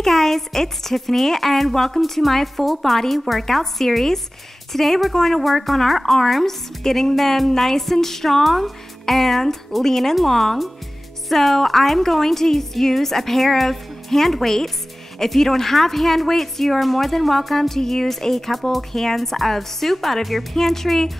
Hey guys, it's Tiffany and welcome to my full body workout series. Today we're going to work on our arms, getting them nice and strong and lean and long. So I'm going to use a pair of hand weights. If you don't have hand weights, you are more than welcome to use a couple cans of soup out of your pantry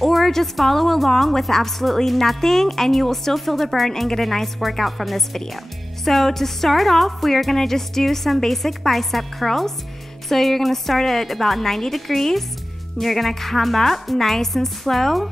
or just follow along with absolutely nothing and you will still feel the burn and get a nice workout from this video. So to start off, we are gonna just do some basic bicep curls. So you're gonna start at about 90 degrees. You're gonna come up nice and slow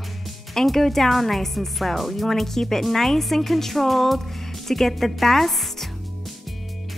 and go down nice and slow. You wanna keep it nice and controlled to get the best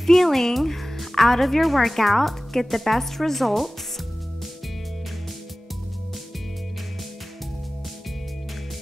feeling out of your workout, get the best results.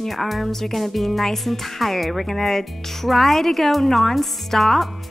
Your arms are gonna be nice and tired. We're gonna try to go non-stop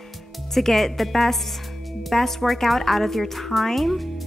to get the best, best workout out of your time.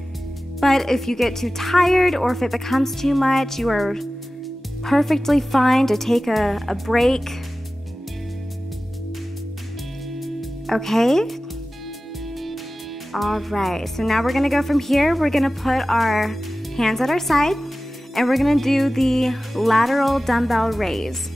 But if you get too tired or if it becomes too much, you are perfectly fine to take a, a break. Okay? All right, so now we're gonna go from here. We're gonna put our hands at our side and we're gonna do the lateral dumbbell raise.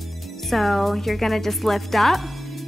So you're gonna just lift up.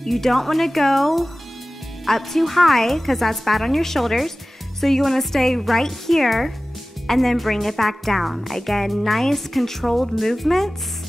You don't wanna go up too high because that's bad on your shoulders. So you wanna stay right here and then bring it back down. Again, nice controlled movements.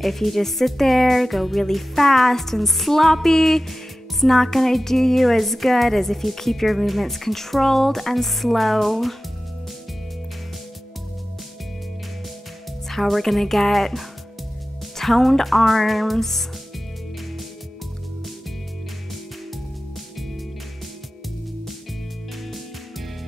If you just sit there, go really fast and sloppy, it's not gonna do you as good as if you keep your movements controlled and slow. How we're gonna get toned arms.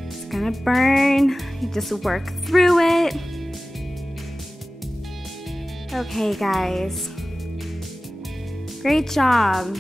It's gonna burn. You just work through it. Okay, guys. Great job.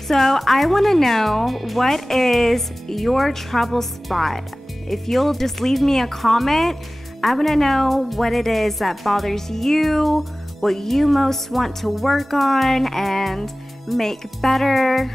So, I want to know what is your trouble spot? If you'll just leave me a comment I want to know what it is that bothers you, what you most want to work on and make better.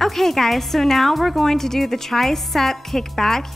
Okay, guys, so now we're going to do the tricep kickback.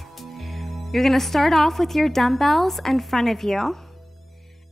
You're going to start off with your dumbbells in front of you.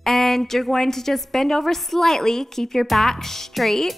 And you're going to just bend over slightly, keep your back straight,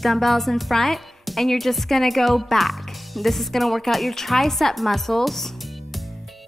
dumbbells in front, and you're just to go back. This is gonna work out your tricep muscles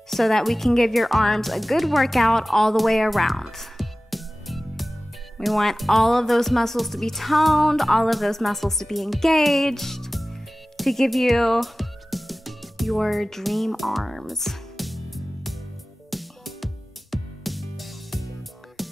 so that we can give your arms a good workout all the way around. We want all of those muscles to be toned, all of those muscles to be engaged to give you your dream arms.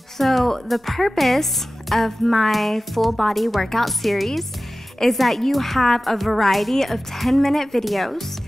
So, the purpose of my full body workout series is that you have a variety of 10 minute videos.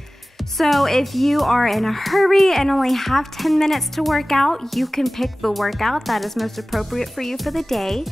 So if you are in a hurry and only have 10 minutes to work out, you can pick the workout that is most appropriate for you for the day.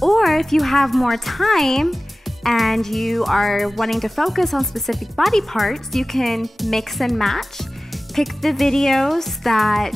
Or if you have more time and you are wanting to focus on specific body parts, you can mix and match. Pick the videos that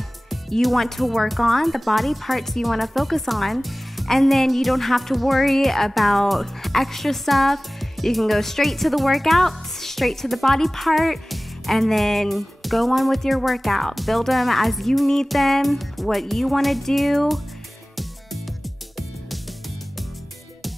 you want to work on, the body parts you want to focus on, and then you don't have to worry about extra stuff. You can go straight to the workout, straight to the body part, and then go on with your workout. Build them as you need them, what you want to do.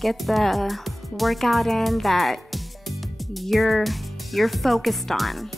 Get the workout in that you're you're focused on.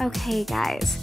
Okay, guys.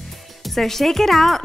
So shake it out.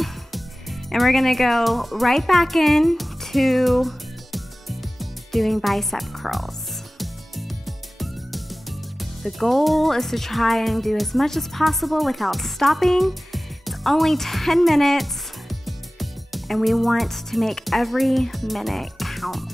And we're gonna go right back in to doing bicep curls. The goal is to try and do as much as possible without stopping. It's only 10 minutes and we want to make every minute count.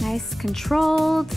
Nice, controlled.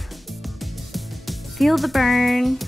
Feel the burn.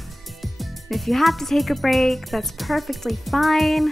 If you have to take a break, that's perfectly fine.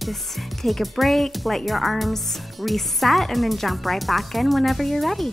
Just take a break, let your arms reset, and then jump right back in whenever you're ready.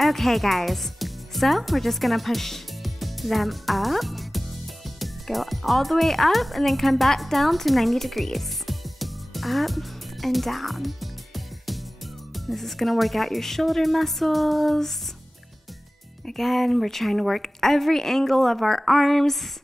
Okay, guys, so we're just gonna push them up, go all the way up, and then come back down to 90 degrees. Up and down. This is gonna work out your shoulder muscles. Again, we're trying to work every angle of our arms.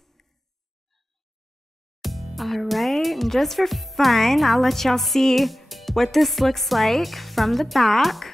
All right, and just for fun, I'll let y'all see what this looks like from the back.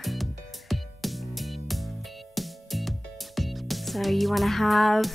So you wanna have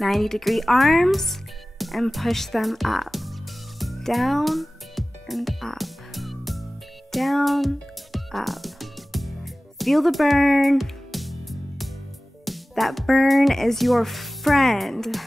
90 degree arms and push them up, down and up, down, up. Feel the burn. That burn is your friend.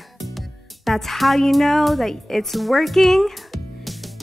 That's how you know that it's working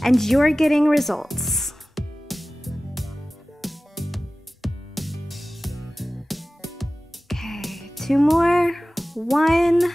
and you're getting results. Okay, two more. One,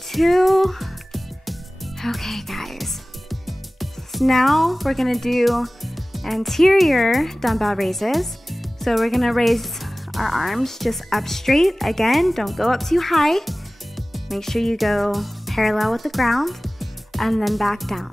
two. Okay, guys. Now we're gonna do anterior dumbbell raises. So we're gonna raise our arms just up straight. Again, don't go up too high. Make sure you go parallel with the ground and then back down.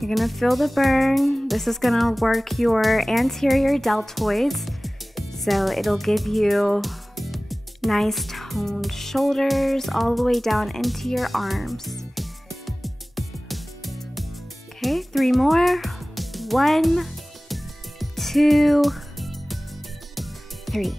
You're gonna feel the burn. This is gonna work your anterior deltoids. So it'll give you nice toned shoulders all the way down into your arms. Okay, three more. One, two, three.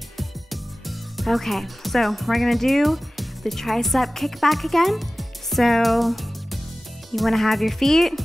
Okay, so we're gonna do the tricep kickback again. So you wanna have your feet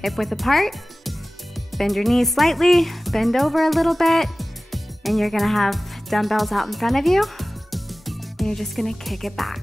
hip width apart, bend your knees slightly, bend over a little bit, and you're gonna have dumbbells out in front of you, you're just gonna kick it back.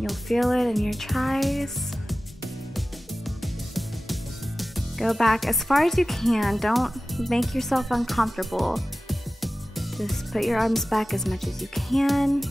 You'll feel it in your thighs. Go back as far as you can. Don't make yourself uncomfortable. Just put your arms back as much as you can.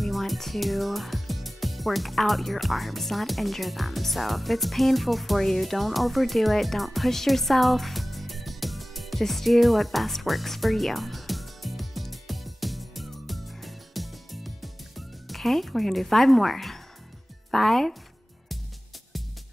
We want to work out your arms, not injure them. So if it's painful for you, don't overdo it. Don't push yourself. Just do what best works for you. Okay, we're gonna do five more. Five,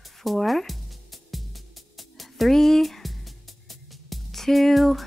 four, three, two,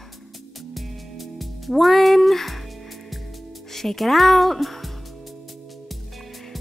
one. Shake it out.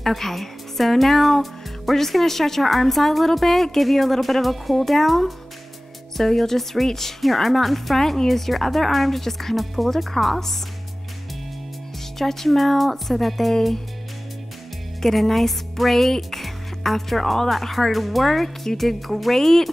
Okay, so now we're just gonna stretch our arms out a little bit, give you a little bit of a cool down. So you'll just reach your arm out in front and use your other arm to just kind of pull it across. Stretch them out so that they get a nice break after all that hard work. You did great.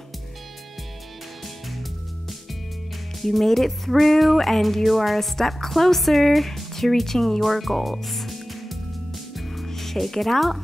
You made it through and you are a step closer to reaching your goals. Shake it out.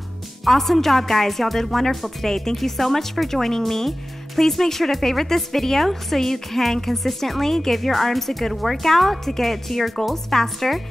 Awesome job, guys. Y'all did wonderful today. Thank you so much for joining me. Please make sure to favorite this video so you can consistently give your arms a good workout to get to your goals faster.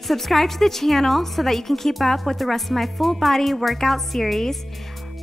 Subscribe to the channel so that you can keep up with the rest of my full body workout series.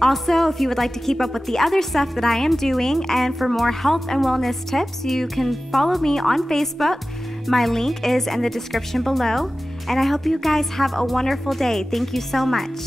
Also, if you would like to keep up with the other stuff that I am doing and for more health and wellness tips, you can follow me on Facebook. My link is in the description below. And I hope you guys have a wonderful day. Thank you so much.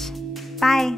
Bye.